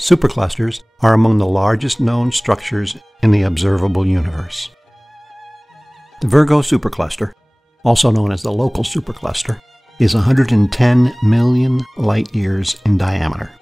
Superclusters are among the largest known structures in the observable universe. The Virgo supercluster, also known as the local supercluster, is 110 million light years in diameter.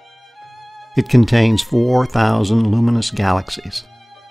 It contains 4,000 luminous galaxies,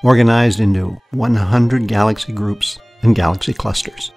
organized into 100 galaxy groups and galaxy clusters.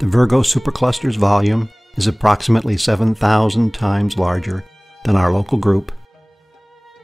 The Virgo supercluster's volume is approximately 7,000 times larger than our local group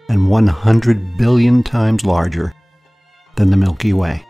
and 100 billion times larger than the Milky Way.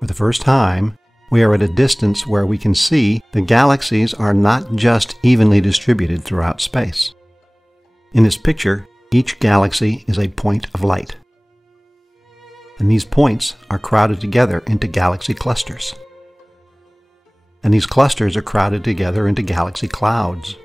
For the first time, we are at a distance where we can see the galaxies are not just evenly distributed throughout space. In this picture, each galaxy is a point of light. And these points are crowded together into galaxy clusters. And these clusters are crowded together into galaxy clouds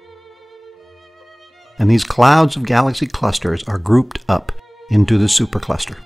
and these clouds of galaxy clusters are grouped up into the supercluster.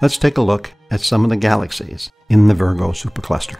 Let's take a look at some of the galaxies in the Virgo supercluster.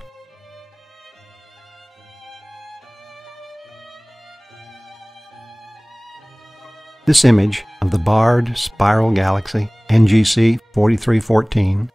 This image of the barred spiral galaxy NGC 4314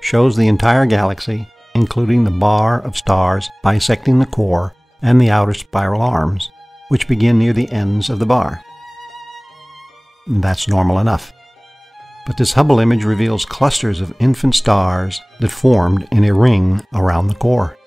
shows the entire galaxy, including the bar of stars bisecting the core and the outer spiral arms, which begin near the ends of the bar. That's normal enough. But this Hubble image reveals clusters of infant stars that formed in a ring around the core.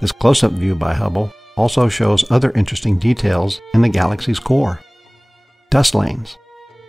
This close-up view by Hubble also shows other interesting details in the galaxy's core. Dust lanes,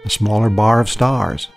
a smaller bar of stars,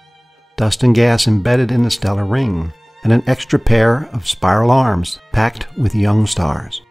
dust and gas embedded in the stellar ring, and an extra pair of spiral arms packed with young stars.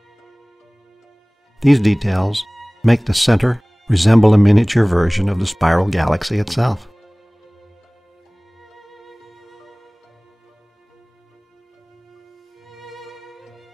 These details make the center resemble a miniature version of the spiral galaxy itself.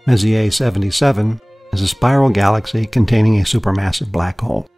Messier 77 is a spiral galaxy containing a supermassive black hole.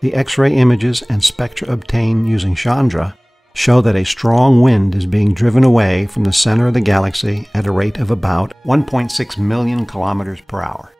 The X-ray images and spectra obtained using Chandra show that a strong wind is being driven away from the center of the galaxy at a rate of about 1.6 million kilometers per hour.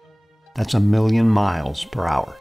That's a million miles per hour.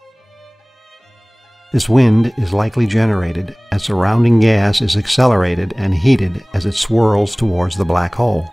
This wind is likely generated as surrounding gas is accelerated and heated as it swirls towards the black hole.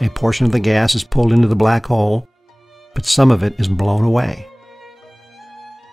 A portion of the gas is pulled into the black hole, but some of it is blown away.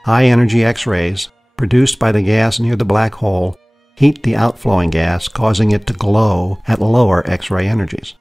High energy X rays produced by the gas near the black hole heat the outflowing gas, causing it to glow at lower X ray energies.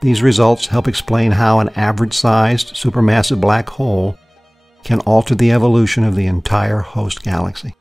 These results help explain how an average-sized supermassive black hole can alter the evolution of the entire host galaxy.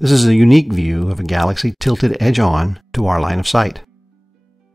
This is a unique view of a galaxy tilted edge-on to our line of sight.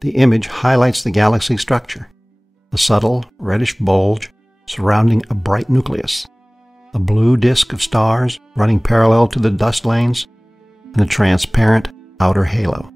The image highlights the galaxy structure, a subtle reddish bulge surrounding a bright nucleus, a blue disk of stars running parallel to the dust lanes, and a transparent outer halo.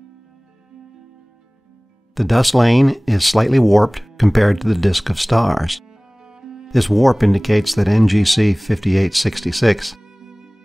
The dust lane is slightly warped compared to the disk of stars. This warp indicates that NGC 5866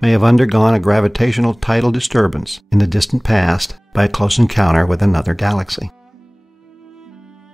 may have undergone a gravitational tidal disturbance in the distant past by a close encounter with another galaxy.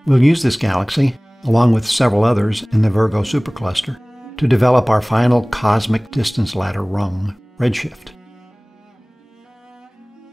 We'll use this galaxy, along with several others in the Virgo supercluster, to develop our final cosmic distance ladder rung, redshift.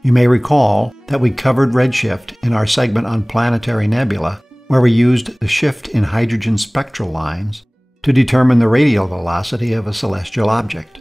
You may recall that we covered redshift in our segment on planetary nebula, where we used the shift in hydrogen spectral lines to determine the radial velocity of a celestial object.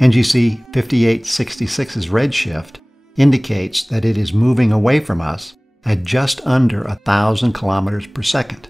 NGC 5866's redshift indicates that it is moving away from us at just under thousand kilometers per second.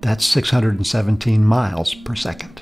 That's 617 miles per second.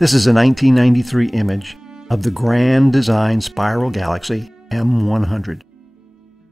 This is a 1993 image of the Grand Design Spiral Galaxy M100,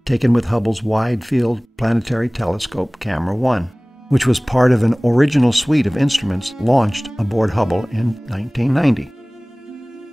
taken with Hubble's Wide Field Planetary Telescope Camera 1, which was part of an original suite of instruments launched aboard Hubble in 1990.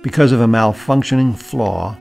Because of a malfunctioning flaw,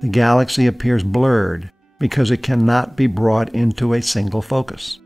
the galaxy appears blurred because it cannot be brought into a single focus.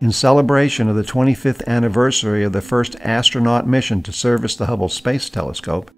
In celebration of the 25th anniversary of the first astronaut mission to service the Hubble Space Telescope,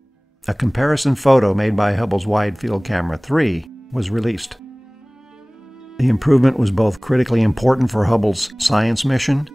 a comparison photo made by Hubble's Wide Field Camera 3 was released. The improvement was both critically important for Hubble's science mission,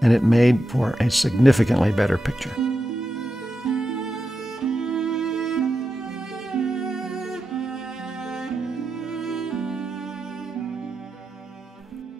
and it made for a significantly better picture.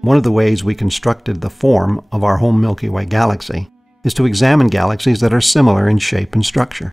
One of the ways we constructed the form of our home Milky Way galaxy is to examine galaxies that are similar in shape and structure.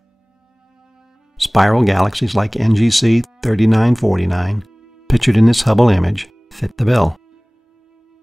Spiral galaxies like NGC 3949, pictured in this Hubble image, fit the bill.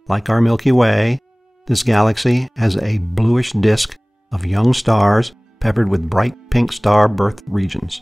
Like our Milky Way, this galaxy has a bluish disk of young stars peppered with bright pink star birth regions.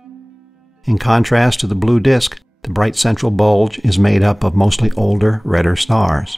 In contrast to the blue disk, the bright central bulge is made up of mostly older, redder stars.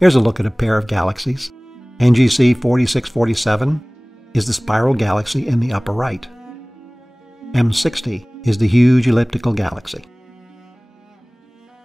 Here's a look at a pair of galaxies. NGC 4647 is the spiral galaxy in the upper right. M60 is the huge elliptical galaxy.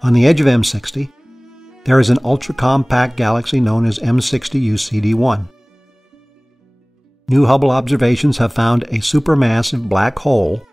On the edge of M60, there is an ultra-compact galaxy known as M60 UCD1. New Hubble observations have found a supermassive black hole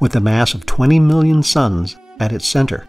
with a mass of 20 million suns at its center.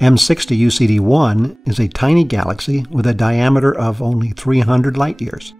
M60 UCD1 is a tiny galaxy with a diameter of only 300 light years,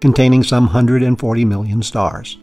containing some 140 million stars.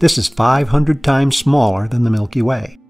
This is 500 times smaller than the Milky Way,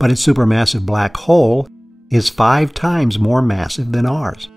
but its supermassive black hole is five times more massive than ours.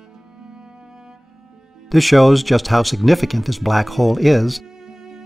This shows just how significant this black hole is,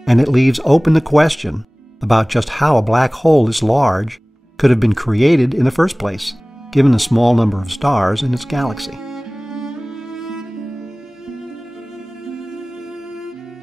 and it leaves open the question about just how a black hole this large could have been created in the first place given the small number of stars in its galaxy.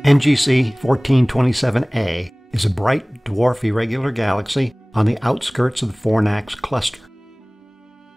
NGC 1427a is a bright dwarf irregular galaxy on the outskirts of the Fornax cluster.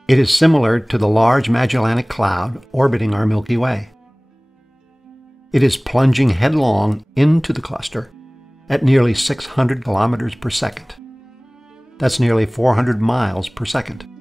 It is similar to the large Magellanic Cloud orbiting our Milky Way. It is plunging headlong into the cluster at nearly 600 kilometers per second. That's nearly 400 miles per second.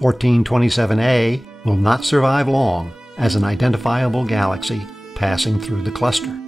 1427A will not survive long as an identifiable galaxy passing through the cluster.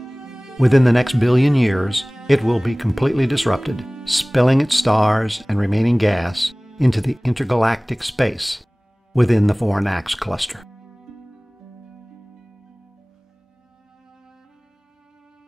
Within the next billion years, it will be completely disrupted, spilling its stars and remaining gas into the intergalactic space within the Fornax cluster.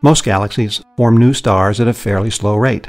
Most galaxies form new stars at a fairly slow rate,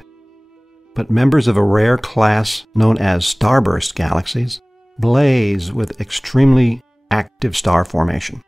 but members of a rare class known as starburst galaxies blaze with extremely active star formation.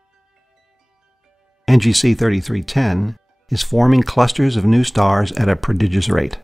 NGC 3310 is forming clusters of new stars at a prodigious rate.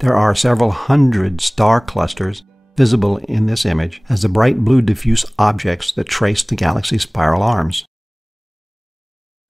There are several hundred star clusters visible in this image as the bright blue diffuse objects that trace the galaxy's spiral arms.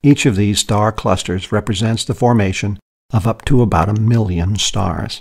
Each of these star clusters represents the formation of up to about a million stars.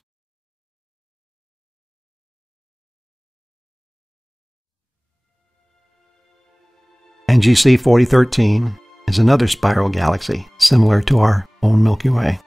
NGC 4013 is another spiral galaxy similar to our own Milky Way.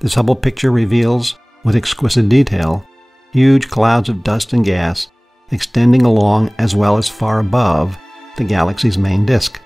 This Hubble picture reveals, with exquisite detail, huge clouds of dust and gas extending along as well as far above the galaxy's main disk.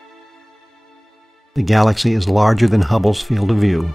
The galaxy is larger than Hubble's field of view,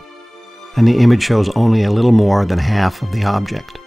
and the image shows only a little more than half of the object.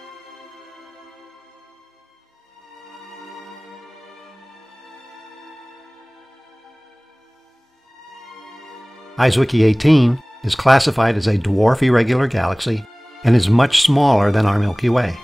I Zwicky 18 is classified as a dwarf irregular galaxy and is much smaller than our Milky Way.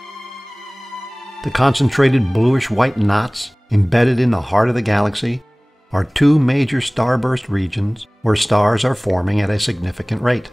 The concentrated bluish white knots embedded in the heart of the galaxy are two major starburst regions where stars are forming at a significant rate.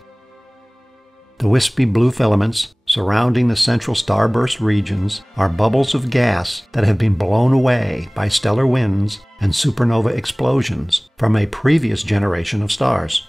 The wispy blue filaments surrounding the central starburst regions are bubbles of gas that have been blown away by stellar winds and supernova explosions from a previous generation of stars.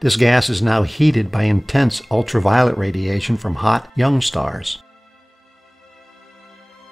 This gas is now heated by intense ultraviolet radiation from hot young stars.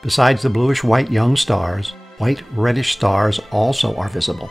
Besides the bluish-white young stars, white reddish stars also are visible.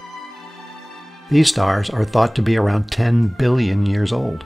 These stars are thought to be around 10 billion years old.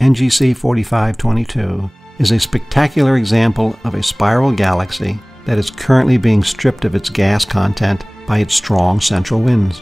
NGC 4522 is a spectacular example of a spiral galaxy that is currently being stripped of its gas content by its strong central winds.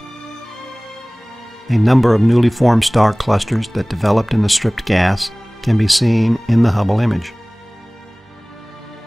A number of newly formed star clusters that developed in the stripped gas can be seen in the Hubble image.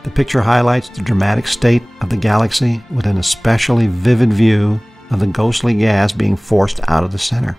The picture highlights the dramatic state of the galaxy with an especially vivid view of the ghostly gas being forced out of the center.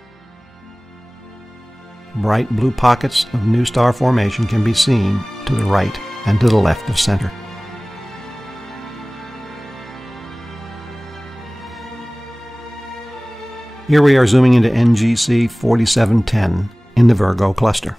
Bright blue pockets of new star formation can be seen to the right and to the left of center. Here we are zooming into NGC 4710 in the Virgo cluster.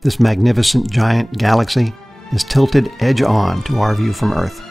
This magnificent giant galaxy is tilted edge on to our view from Earth.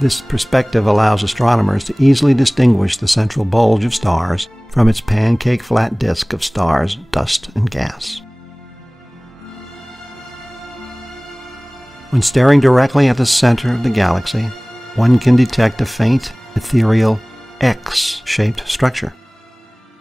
This perspective allows astronomers to easily distinguish the central bulge of stars from its pancake flat disk of stars, dust, and gas. When staring directly at the center of the galaxy, one can detect a faint, ethereal X shaped structure.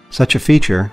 Such a feature,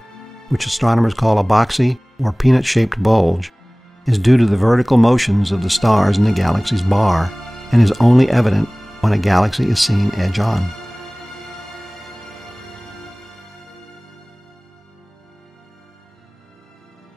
which astronomers call a boxy or peanut shaped bulge, is due to the vertical motions of the stars in the galaxy's bar and is only evident when a galaxy is seen edge on.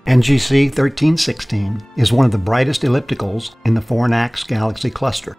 NGC 1316 is one of the brightest ellipticals in the Fornax galaxy cluster.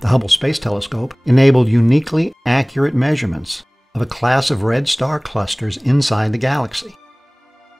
The Hubble Space Telescope enabled uniquely accurate measurements of a class of red star clusters inside the galaxy.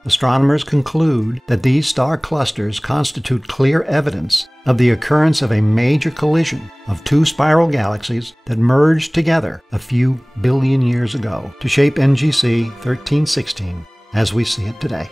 Astronomers conclude that these star clusters constitute clear evidence of the occurrence of a major collision of two spiral galaxies that merged together a few billion years ago to shape NGC 1316 as we see it today.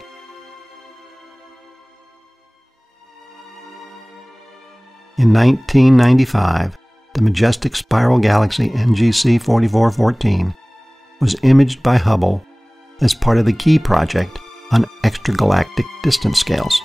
In 1995, the majestic spiral galaxy NGC 4414 was imaged by Hubble as part of the KEY project on extragalactic distance scales.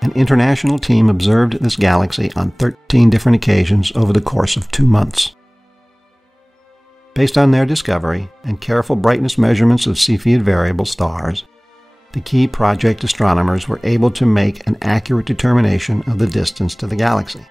An international team observed this galaxy on 13 different occasions over the course of two months. Based on their discovery and careful brightness measurements of Cepheid variable stars, the KEY project astronomers were able to make an accurate determination of the distance to the galaxy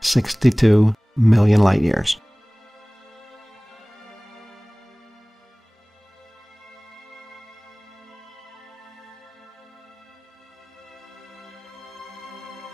62 million light years.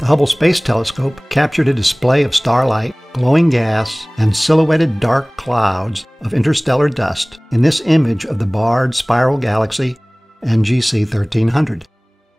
The Hubble Space Telescope captured a display of starlight, glowing gas, and silhouetted dark clouds of interstellar dust in this image of the barred spiral galaxy NGC 1300,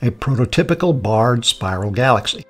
a prototypical barred spiral galaxy.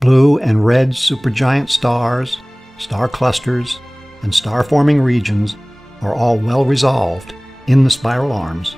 Blue and red supergiant stars, star clusters, and star forming regions are all well resolved in the spiral arms,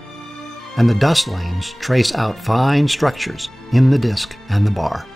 and the dust lanes trace out fine structures in the disk and the bar.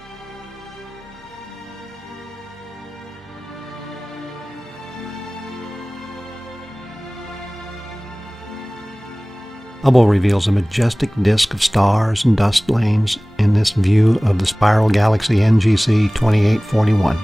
Hubble reveals a majestic disk of stars and dust lanes in this view of the spiral galaxy NGC 2841.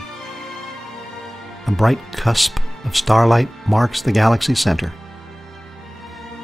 A bright cusp of starlight marks the galaxy center.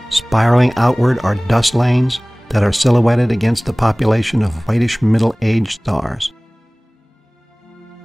Spiraling outward are dust lanes that are silhouetted against the population of whitish middle-aged stars.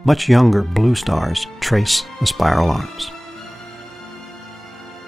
Much younger blue stars trace the spiral arms.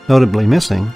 Notably missing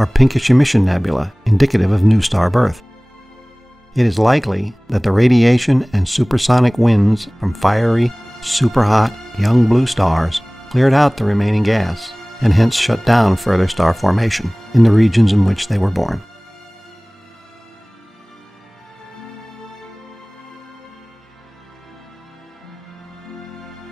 are pinkish emission nebula indicative of new star birth. It is likely that the radiation and supersonic winds from fiery, superhot young blue stars cleared out the remaining gas and hence shut down further star formation in the regions in which they were born.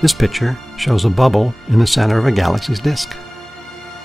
This picture shows a bubble in the center of a galaxy's disk.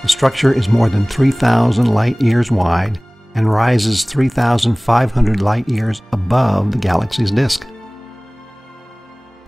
The structure is more than 3,000 light years wide and rises 3,500 light years above the galaxy's disk.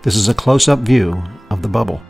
This is a close-up view of the bubble.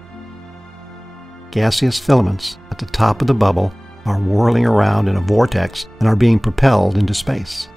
Gaseous filaments at the top of the bubble are whirling around in a vortex and are being propelled into space.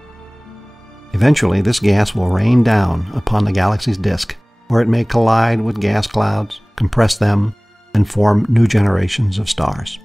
Eventually, this gas will rain down upon the galaxy's disk, where it may collide with gas clouds, compress them, and form new generations of stars.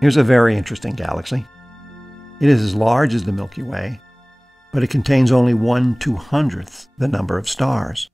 Here's a very interesting galaxy. It is as large as the Milky Way, but it contains only 1 200th the number of stars.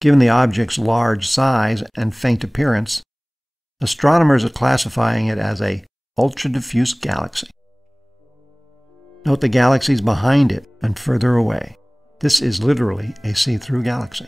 Given the object's large size and faint appearance, astronomers are classifying it as a ultra-diffuse galaxy. Note the galaxies behind it and further away. This is literally a see through galaxy.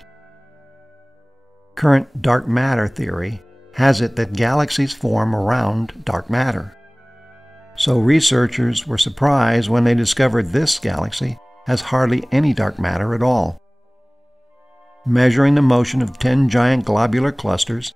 Current dark matter theory has it that galaxies form around dark matter. So researchers were surprised when they discovered this galaxy has hardly any dark matter at all. Measuring the motion of 10 giant globular clusters,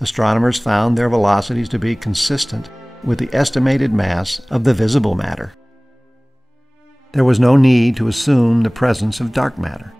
astronomers found their velocities to be consistent with the estimated mass of the visible matter. There was no need to assume the presence of dark matter.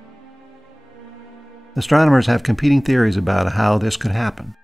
Astronomers have competing theories about how this could happen.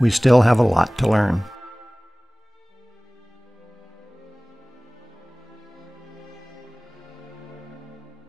We still have a lot to learn.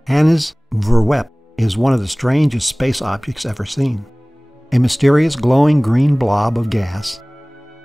Hanny's Voorwerp is one of the strangest space objects ever seen. A mysterious glowing green blob of gas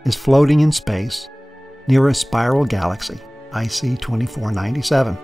is floating in space near a spiral galaxy, IC 2497.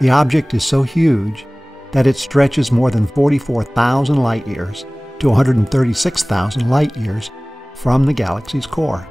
The object is so huge that it stretches more than 44,000 light years to 136,000 light years from the galaxy's core.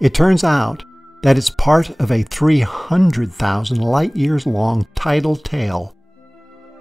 It turns out that it's part of a 300,000 light years long tidal tail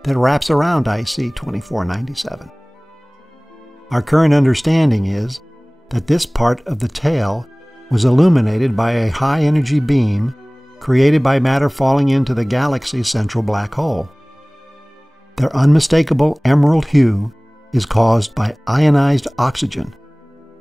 that wraps around IC 2497. Our current understanding is that this part of the tail was illuminated by a high energy beam created by matter falling into the galaxy's central black hole. Their unmistakable emerald hue is caused by ionized oxygen,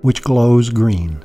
which glows green.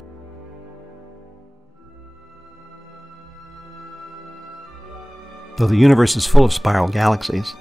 Though the universe is full of spiral galaxies,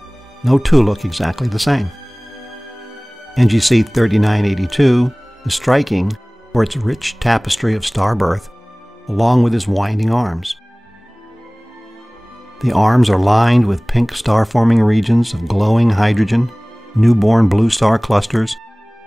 no two look exactly the same. NGC 3982 is striking for its rich tapestry of star birth, along with its winding arms. The arms are lined with pink star forming regions of glowing hydrogen, newborn blue star clusters,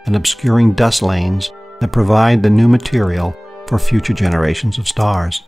and obscuring dust lanes that provide the new material for future generations of stars.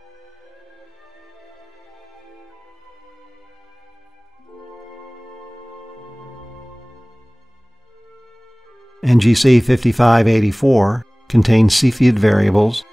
NGC 5584 contains Cepheid variables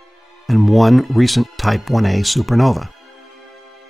and one recent Type 1a supernova.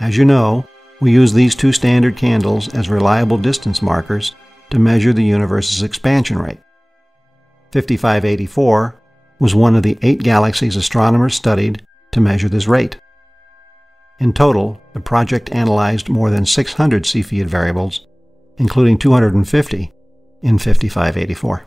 As you know, we use these two standard candles as reliable distance markers to measure the universe's expansion rate. 5584 was one of the eight galaxies astronomers studied to measure this rate. In total, the project analyzed more than 600 Cepheid variables, including 250 in 5584.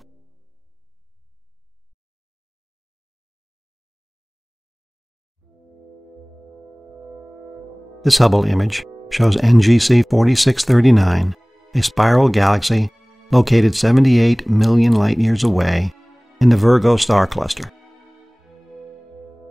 This Hubble image shows NGC 4639, a spiral galaxy located 78 million light years away in the Virgo star cluster.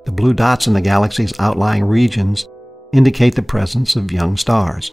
The blue dots in the galaxy's outlying regions indicate the presence of young stars.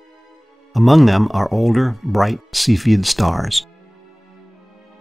Among them are older, bright Cepheid stars.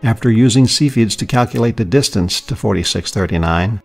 After using Cepheids to calculate the distance to 4639,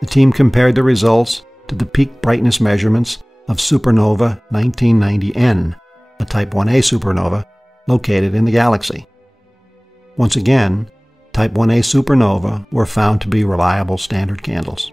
the team compared the results to the peak brightness measurements of supernova 1990N, a Type 1a supernova located in the galaxy. Once again, Type 1a supernova were found to be reliable standard candles.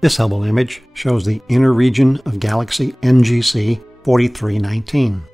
This Hubble image shows the inner region of galaxy NGC 4319.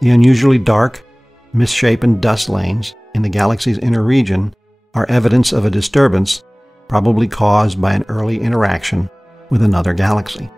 The unusually dark, misshapen dust lanes in the galaxy's inner region are evidence of a disturbance probably caused by an early interaction with another galaxy.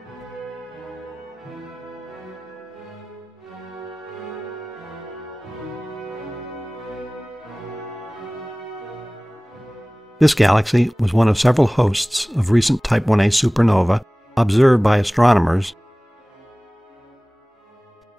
This galaxy was one of several hosts of recent Type 1a supernova observed by astronomers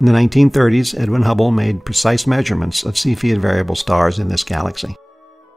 in the 1930s, Edwin Hubble made precise measurements of Cepheid variable stars in this galaxy,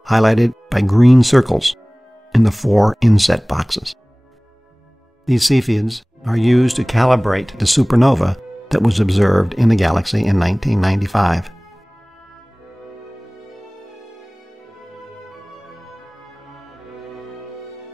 highlighted by green circles, in the four inset boxes. These Cepheids are used to calibrate the supernova that was observed in the galaxy in 1995.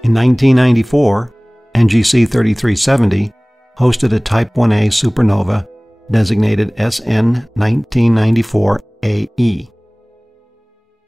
In 1994, NGC 3370 hosted a Type 1a supernova designated SN 1994AE.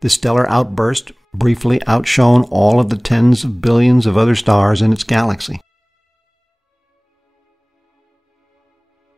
The stellar outburst briefly outshone all of the tens of billions of other stars in its galaxy.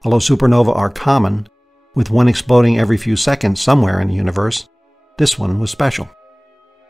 Although supernovae are common, with one exploding every few seconds somewhere in the universe, this one was special.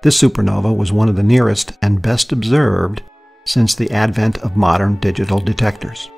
This supernova was one of the nearest and best observed since the advent of modern digital detectors.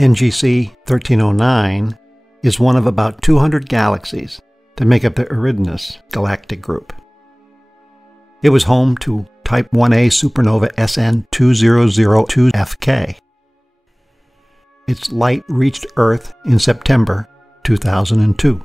NGC 1309 is one of about 200 galaxies that make up the Eridanus galactic group. It was home to Type 1a supernova SN 2002FK. Its light reached Earth in September 2002.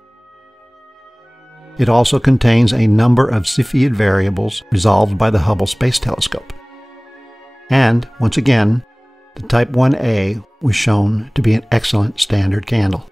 It also contains a number of Cepheid variables resolved by the Hubble Space Telescope. And, once again, the Type 1a was shown to be an excellent standard candle.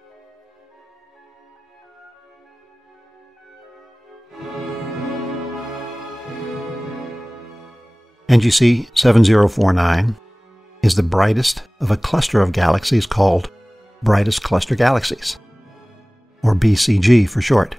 NGC 7049 is the brightest of a cluster of galaxies called Brightest Cluster Galaxies, or BCG for short.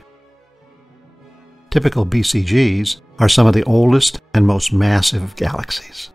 Typical BCGs are some of the oldest and most massive galaxies.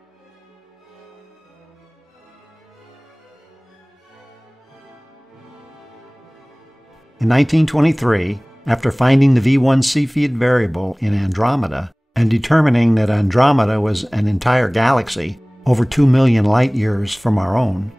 In 1923, after finding the V1 Cepheid variable in Andromeda, and determining that Andromeda was an entire galaxy over 2 million light years from our own,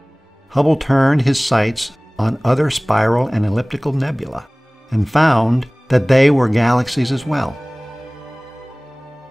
Hubble turned his sights on other spiral and elliptical nebula and found that they were galaxies as well.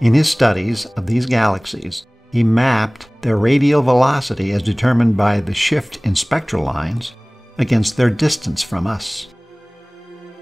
In his studies of these galaxies, he mapped their radial velocity as determined by the shift in spectral lines against their distance from us.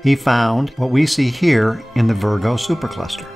He found what we see here in the Virgo supercluster.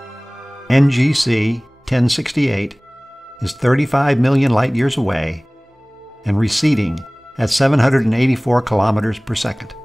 NGC 1068 is 35 million light years away and receding at 784 kilometers per second.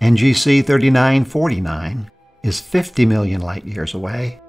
NGC 3949 is 50 million light years away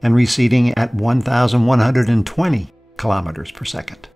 and receding at 1,120 kilometers per second.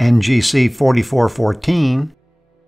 NGC 4414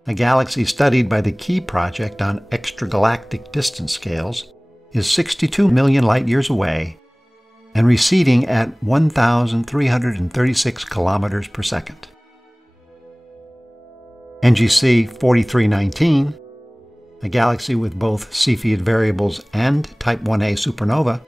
a galaxy studied by the Key Project on extragalactic distance scales, is 62 million light years away and receding at 1,336 kilometers per second. NGC 4319, a galaxy with both Cepheid variables and Type 1a supernova,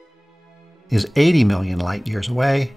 is 80 million light years away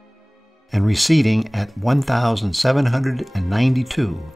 and receding at 1,792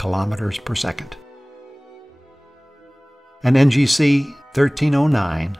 kilometers per second. And NGC 1309,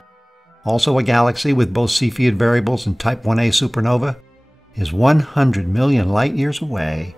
also a galaxy with both Cepheid variables and Type 1a supernova, is 100 million light years away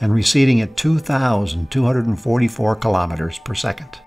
and receding at 2,244 kilometers per second.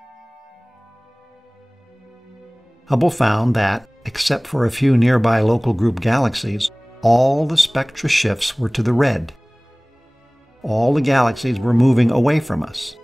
Hubble found that, except for a few nearby local group galaxies, all the spectra shifts were to the red all the galaxies were moving away from us.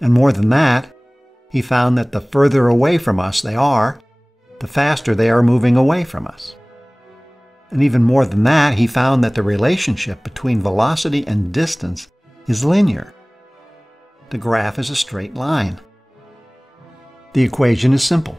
And more than that, he found that the further away from us they are, the faster they are moving away from us. And even more than that, he found that the relationship between velocity and distance is linear. The graph is a straight line. The equation is simple.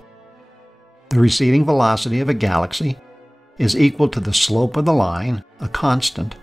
The receding velocity of a galaxy is equal to the slope of the line, a constant,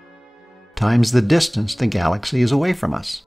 times the distance the galaxy is away from us.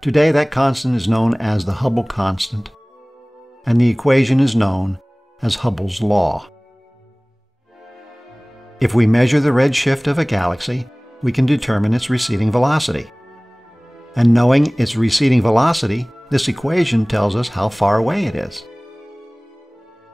Today, that constant is known as the Hubble constant, and the equation is known as Hubble's law. If we measure the redshift of a galaxy, we can determine its receding velocity. And knowing its receding velocity, this equation tells us how far away it is.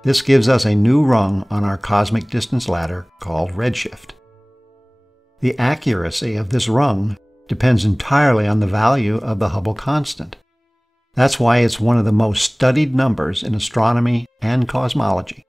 This gives us a new rung on our cosmic distance ladder called redshift. The accuracy of this rung depends entirely on the value of the Hubble constant. That's why it's one of the most studied numbers in astronomy and cosmology.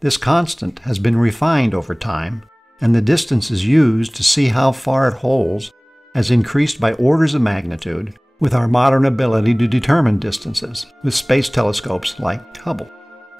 This constant has been refined over time, and the distances used to see how far it holds has increased by orders of magnitude with our modern ability to determine distances with space telescopes like Hubble,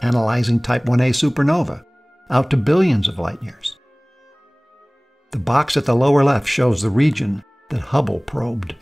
analyzing Type 1a supernova out to billions of light years. The box at the lower left shows the region that Hubble probed.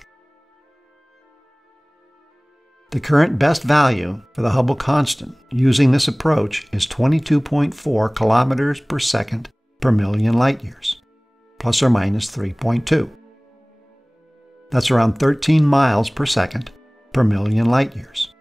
The current best value for the Hubble constant using this approach is 22.4 kilometers per second per million light years, plus or minus 3.2. That's around 13 miles per second per million light years.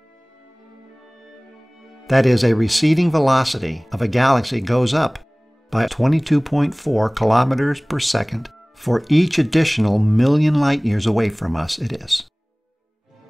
That is, a receding velocity of a galaxy goes up by 22.4 kilometers per second for each additional million light years away from us it is.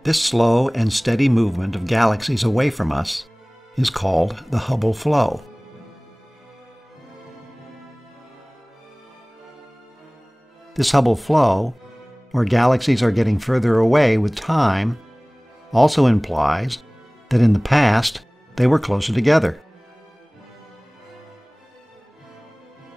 This slow and steady movement of galaxies away from us is called the Hubble flow. This Hubble flow where galaxies are getting further away with time also implies that in the past they were closer together.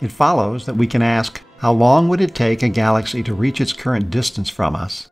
It follows that we can ask how long would it take a galaxy to reach its current distance from us,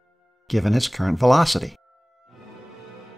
given its current velocity?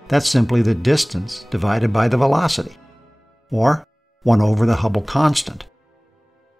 That's simply the distance divided by the velocity, or 1 over the Hubble constant,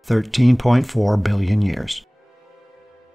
13.4 billion years.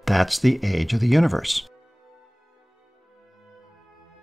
That's the age of the universe.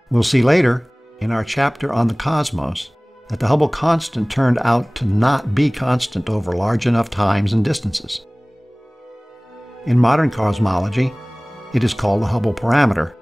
We'll see later in our chapter on the cosmos that the Hubble constant turned out to not be constant over large enough times and distances. In modern cosmology, it is called the Hubble parameter,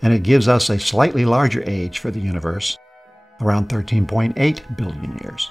and it gives us a slightly larger age for the universe, around 13.8 billion years.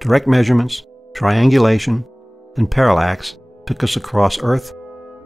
Direct measurements, triangulation, and parallax took us across Earth,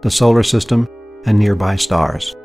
the solar system, and nearby stars.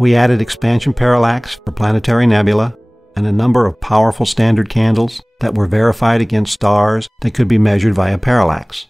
We added expansion parallax for planetary nebula and a number of powerful standard candles that were verified against stars that could be measured via parallax.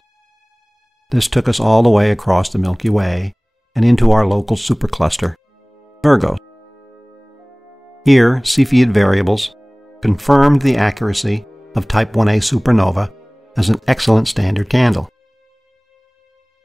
This took us all the way across the Milky Way and into our local supercluster, Virgo. Here, Cepheid variables confirmed the accuracy of Type 1a supernova as an excellent standard candle.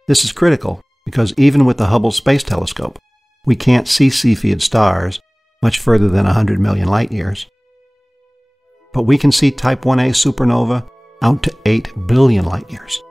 This is critical because even with the Hubble Space Telescope, we can't see Cepheid stars much further than 100 million light years. But we can see Type 1a supernova out to 8 billion light years.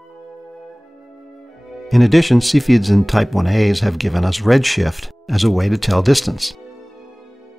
In addition, Cepheids and Type 1as have given us redshift as a way to tell distance.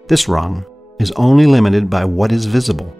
This rung is only limited by what is visible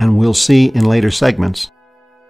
and we'll see in later segments,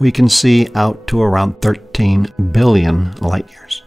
we can see out to around 13 billion light years.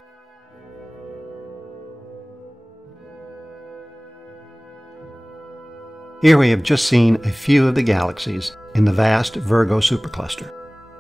Here we have just seen a few of the galaxies in the vast Virgo supercluster.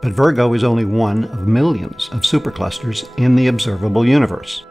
But Virgo is only one of millions of superclusters in the observable universe.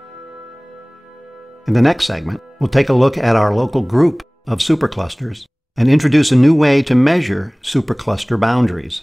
In the next segment, we'll take a look at our local group of superclusters and introduce a new way to measure supercluster boundaries,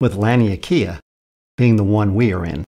with Laniakea being the one we are in.